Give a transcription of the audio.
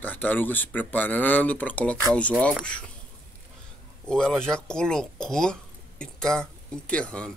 Tartaruga se preparando para colocar os ovos. Ou ela já colocou e está enterrando.